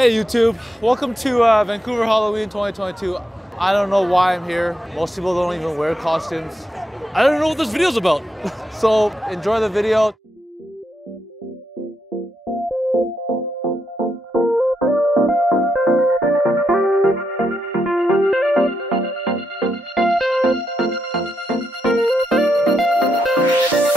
Hey YouTube, welcome to uh, Vancouver Halloween 2022. I don't know why I'm here. Most people don't even wear costumes. I don't know what this video's about. so enjoy the video.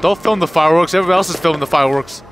Don't film the fireworks. Everybody else is filming the fireworks.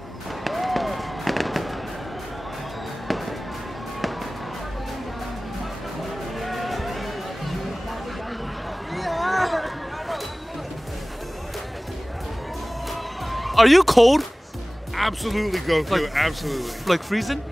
Are you cold? Absolutely, Goku. Like- absolutely. Like freezing?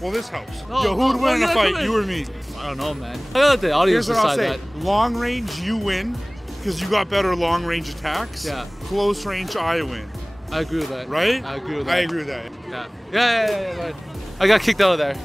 Well, this helps. No, Yo, who would no, win in a fight, you or me? I don't know, man. I let the audience Here's what I'll say: that. long range, you win because you got better long range attacks. Yeah. Close range, I win. I agree with that. Right? I agree with that. I agree with that. Yeah. Yeah, yeah, yeah, yeah, right. I got kicked out of there.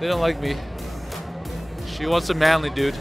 They don't like me. She wants a manly dude.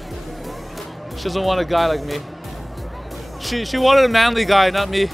She doesn't want a guy like me. She she wanted a manly guy, not me.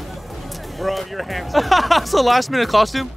Bro, you're handsome. That's a last minute costume.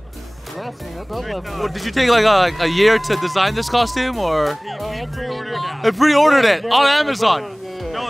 Last minute, What, did you take like a, like a year to design this costume or I pre-ordered it on Amazon?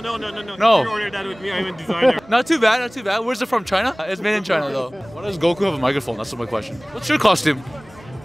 No, no, no, no, no. No. You ordered that with me. I'm a designer. Not too bad, not too bad. Where's it from? China? It's made in China though. Why does Goku have a microphone? That's my question. What's your costume?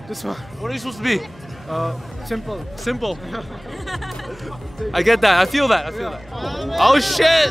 This one. What are you supposed to be? Uh, simple. Simple. I get that. I feel that. I feel that. Oh shit!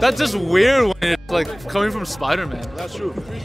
That's just weird when it's like coming from Spider-Man. That's true. Oh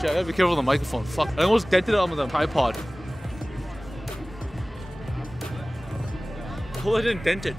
shit! I gotta be careful with the microphone. Fuck! I almost dented it on with a tripod. Oh, I didn't dent it.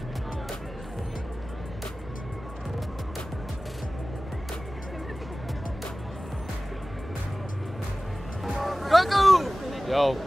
Goku! Yo,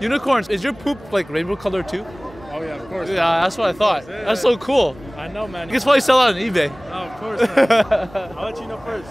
unicorns. Is your poop like rainbow color too? Oh yeah, of course. Yeah, that's what I thought. That's so cool. I know, man. You can probably sell it on eBay. Oh, of course. Man. I'll let you know first.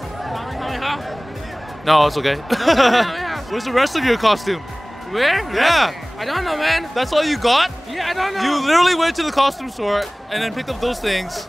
No, it's okay. Where's the rest of your costume? Where? Yeah, I don't know, man. that's all you got? Yeah, I don't know. You literally went to the costume store and then picked up those things.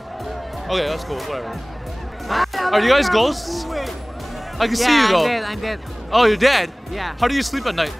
Okay, that's cool. Whatever. Are you guys ghosts? I can see you yeah, though. I'm dead. I'm dead. Oh, you're dead. Yeah. How do you sleep at night?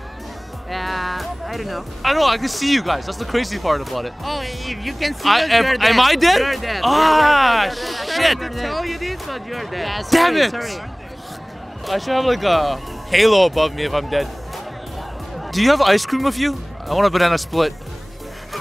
Uh, I don't know. I don't know. I can see you guys. That's the crazy part about it. Oh, if you can see I, us, am, you're dead. am I dead? You're dead. Ah, Yeah, you're dead. shit. I didn't tell you this, but you're dead. Yeah, Damn it. Sorry. I should have like a halo above me if I'm dead. Do you have ice cream with you? I want a banana split.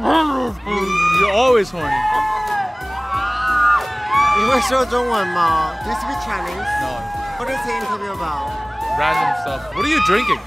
You're always horny. 你会说中文吗？Do you speak Chinese? No, What is the interview about? random stuff. What are you drinking?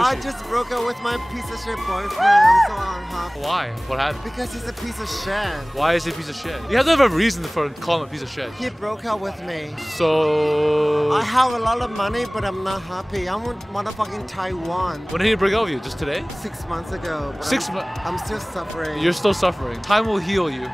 I just broke up with my piece of shit boyfriend. I'm so unhappy. Why? What happened? Because he's a piece of shit. Why is he a piece of shit? You have to have a reason for calling him a piece of shit. He broke up with me. So, I have a lot of money, but I'm not happy. I'm in motherfucking Taiwan. when did he break up with you? Just today? Six months ago. Six I'm, I'm still suffering. You're still suffering. Time will heal you.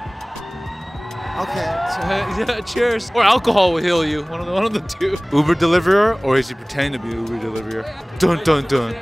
Okay. yeah, cheers. Or alcohol will heal you. One of the one of the two. Uber deliverer, or is he pretending to be Uber deliverer? Dun dun dun.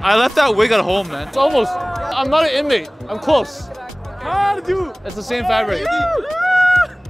I left that wig at home, man. It's almost. I'm not an inmate. I'm close. How do you? It's the same fabric.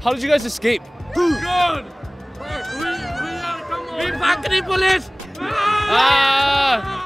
How did you guys escape? Good. We we are fucking the police. Ah!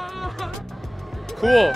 Cool.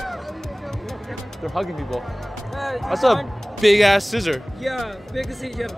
They're hugging people. That's a big ass scissor. Yeah, big scissor.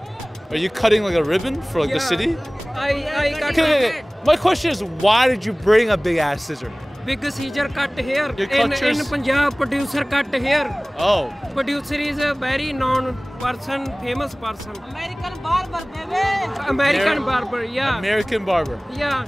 Are you cutting like a ribbon for like the city? I I cut Okay, okay, okay. My question is, why did you bring a big ass scissor? big scissor cut here. You In in? Punjab, producer cut here. Oh, Producer is a very known person, famous person. American barber, baby. American Amer- barber. Yeah. American barber. yeah.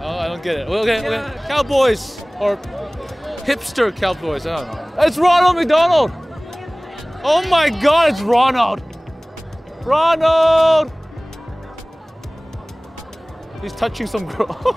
Oh, I don't get it. Well, Okay, okay. Cowboys or hipster cowboys. I don't know. It's Ronald McDonald. Oh my God, it's Ronald. Ronald. He's touching some girl.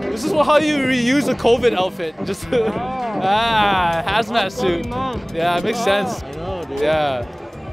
this is how you reuse a COVID outfit. Just ah, hazmat suit. Yeah, it makes sense. I know, dude. Yeah.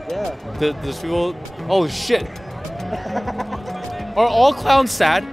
Yeah. The, people. Oh shit. Are all clowns sad?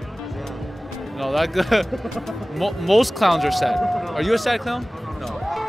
No, that most clowns are sad. Are you a sad clown? No.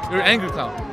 You're an angry clown.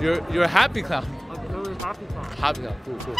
You're you're a happy clown. I'm really happy clown. Happy clown. Cool, cool.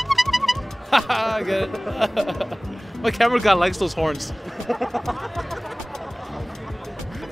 I get it. My camera guy likes those horns.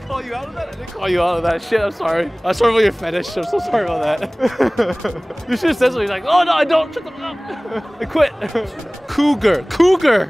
call you out of that? I didn't call you out of that. Shit, I'm sorry. I'm sorry about your fetish. I'm so sorry about that. you should have said something like, oh no, I don't. Shut the up. I quit. Cougar. Cougar.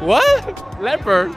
What? Leopard.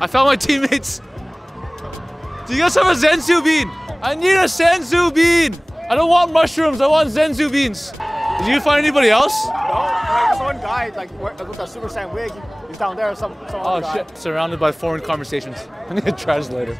I found my teammates. Do you guys have a Senzu bean? I need a Senzu bean. I don't want mushrooms. I want Senzu beans. Did you find anybody else? No, like there's one guy like with a Super Saiyan wig. He's down there. Some some Oh other guy. shit! Surrounded by foreign conversations. I need a translator.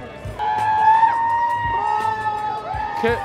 Can,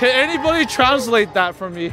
can anybody translate that for me?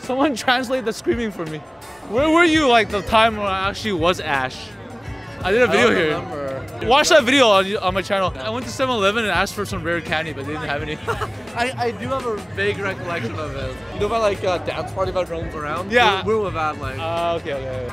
Someone translate the screaming for me. Where were you like the time when I actually was Ash? I did a video here. Watch that video on, on my channel. I went to 7-Eleven and asked for some rare candy, but they didn't have any. I, I do have a vague recollection of it. You know about like uh, dance party that roams around? Yeah. We're, we're that like. Ah, okay, okay.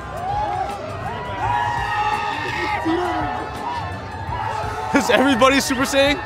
okay. Is everybody Super Saiyan?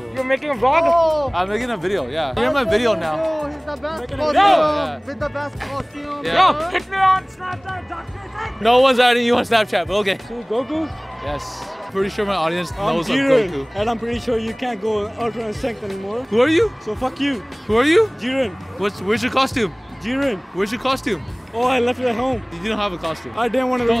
You're making a vlog? I'm making a video, yeah. You're in my video now. Oh, he's the best video, costume yeah. with the best costume. Yeah. hit me on Snapchat. No one's adding you on Snapchat, but okay. So Goku, Yes. Pretty sure my audience I'm knows I'm Jiren, Goku. and I'm pretty sure you can't go Ultra Instinct anymore. Who are you? So fuck you, Who are you? Jiren. What's where's your costume? Jiren. Where's your costume? Oh, I left it at home. You didn't have a costume. I didn't want to Don't-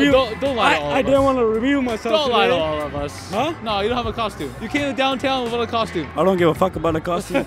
reveal. don't- don't lie to I, all I of didn't want to reveal myself. Don't lie to all of us. Huh? No, you don't have a costume. You came to downtown without a costume. I don't give a fuck about a costume.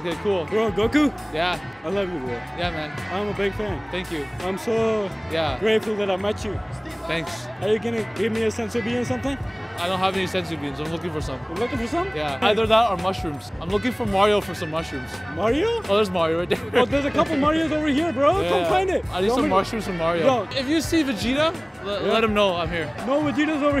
Okay, cool. bro, Goku, Yeah, I love you, bro. yeah, man. I'm a big fan. Thank you. I'm so Yeah, grateful that I met you. thanks. Are you gonna give me a sense of being something? I don't have any Senzu beans. I'm looking for some. You looking for some? Yeah, either that or mushrooms. I'm looking for Mario for some mushrooms. Mario? Oh, there's Mario right there. Oh, there's a couple Marios over here, bro. Come find it. I need some mushrooms from Mario. Yo. If you see Vegeta, let, Yeah. let him know I'm here. No, Vegeta's over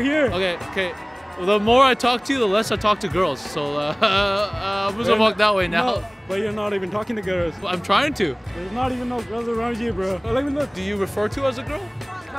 here. Okay, okay. Well, the more I talk to you, the less I talk to girls. So uh, uh, I'm just gonna walk that way now. No, but you're not even talking to girls. I'm trying to. There's not even no girls around you, bro. Let me look. Do you refer to as a girl?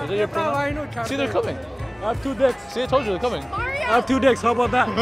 Is that your pronoun? See, they're coming. I have two dicks. See, I told you they're coming. I have two dicks. How about that?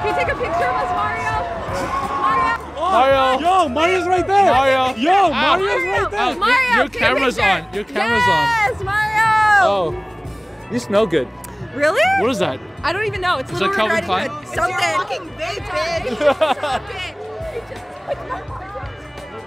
Can you take a picture of us, Mario? Mario? Oh, Mario. Yo, Mario's right there. Mario. Yo, Ow. Mario's right there. Ow. Mario, your take a camera's on. Your camera's on. yes, Mario. Oh, you smell good. Really? What is that? I don't even know. It's Is Little Calvin Klein? Hood. Something. fucking big, bitch.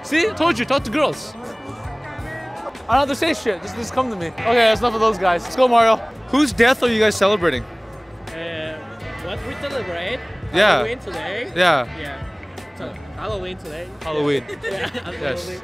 See, I told you, talk to girls. I don't have to say shit. Just, just come to me. Okay, that's enough of those guys. Let's go, Mario. Whose death are you guys celebrating? Uh, what we celebrate? Yeah. Halloween today. Yeah. Yeah. So, Halloween today. Halloween. yeah. Halloween. Yes.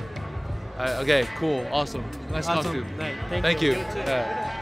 Uh, okay. Cool. Awesome. Nice awesome. talk to you. Thank, Thank you. you. Yeah.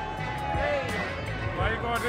My God.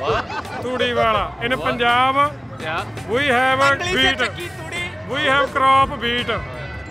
What? In what? Punjab, yeah. we have a beat. We have crop beat.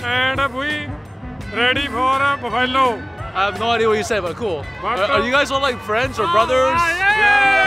And we ready for buffalo. I have no idea what you said, but cool. Are, are you guys all like friends or oh, brothers? Yeah.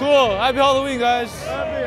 Cool. Happy Halloween, guys. Happy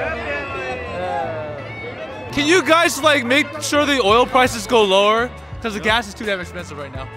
Yeah. Can you guys like make sure the oil prices go lower? Because the gas is too damn expensive right now.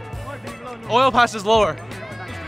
Oil prices lower.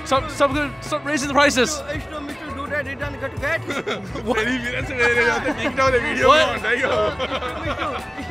Stop, stop, stop raising the prices. what?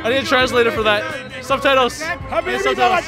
I need a translator for that. Subtitles. Subtitles.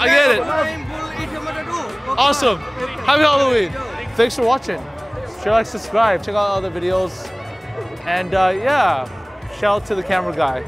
I get it. Awesome. Happy Halloween. Thanks for watching. Share, like, subscribe. Check out other videos. And uh, yeah, shout out to the camera guy.